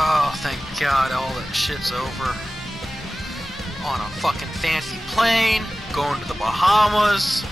Oh, thank God, all that shit's over. On a fucking fancy plane, going to the Bahamas.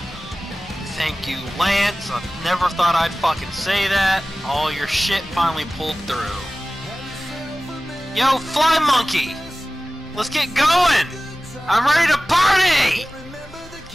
Thank you, Lance. I never thought I'd fucking say that. All your shit finally pulled through. Yo, Fly Monkey! Let's get going! I'm ready to party!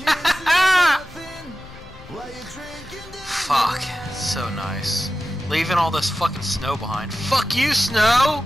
Fuck, so nice. Leaving all this fucking snow behind. Fuck you, snow!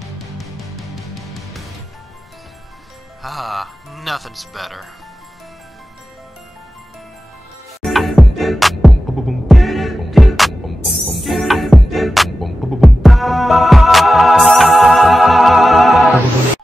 Ah, nothing's better.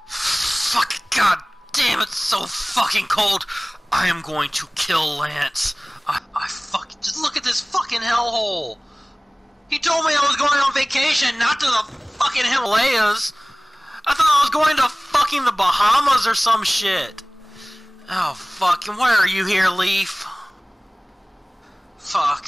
Fuck, god damn, it's so fucking cold. I am going to kill Lance. I, I fuck, just look at this fucking hellhole. He told me I was going on vacation, not to the fucking Himalayas. I thought I was going to fucking the Bahamas or some shit. Oh, fucking, why are you here, Leaf? Fuck.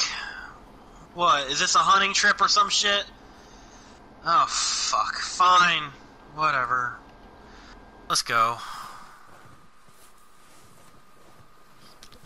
What, is this a hunting trip or some shit? Oh, fuck. Fine. Whatever. Let's go.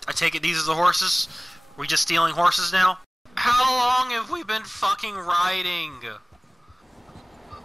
I take it these are the horses? We just stealing horses now? How long have we been fucking riding?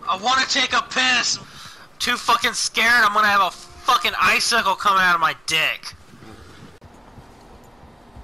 I want to take a piss. Too fucking scared. I'm gonna have a fucking icicle coming out of my dick.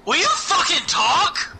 Will you fucking talk?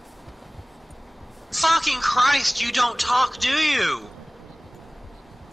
Fucking Christ, you don't talk, do you?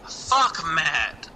Fuck Matt.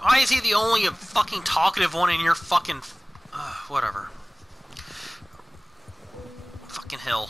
Why is he the only fucking talkative one in your fucking... Uh, whatever. Fucking hill.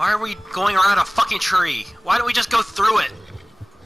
Why are we going around a fucking tree? Why don't we just go through it?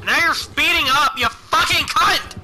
Now you're speeding up, you fucking cunt!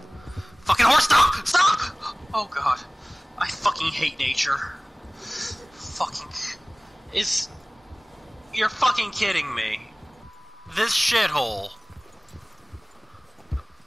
Fucking horse, stop! Stop! Oh god. I fucking hate nature. Fucking... Is... You're fucking kidding me. This shithole.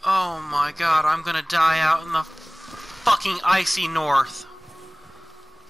Oh my god, I'm gonna die out in the fucking icy north.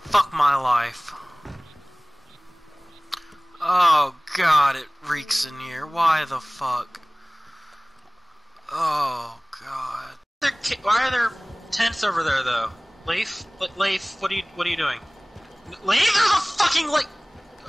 Fuck my life. Oh god, it reeks in here. Why the fuck? Oh god. Why are there tents over there though? Leaf? Leaf, what are you what are you doing? Leaf, there's a fucking like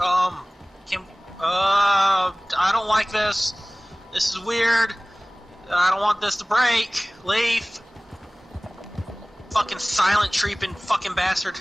um can uh I don't like this. This is weird. I don't want this to break. Leaf. Fucking silent treeping fucking bastard.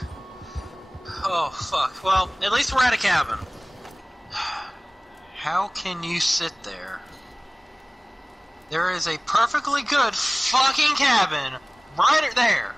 Oh fuck. Well, at least we're at a cabin. How can you sit there? There is a perfectly good fucking cabin right there.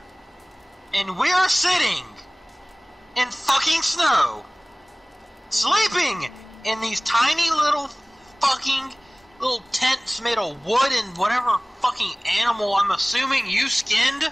And we're sitting in fucking snow. Sleeping in these tiny little fucking little tents made of wood and whatever fucking animal I'm assuming you skinned.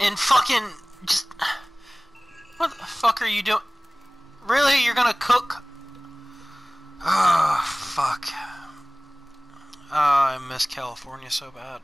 And fucking just what the fuck are you doing? Really? You're gonna cook? Fuck. Oh, I miss California so bad.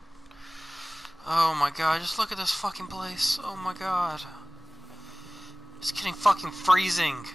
Oh my god, just look at this fucking place. Oh my god. It's getting fucking freezing.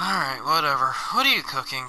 Alright, whatever. What are you cooking?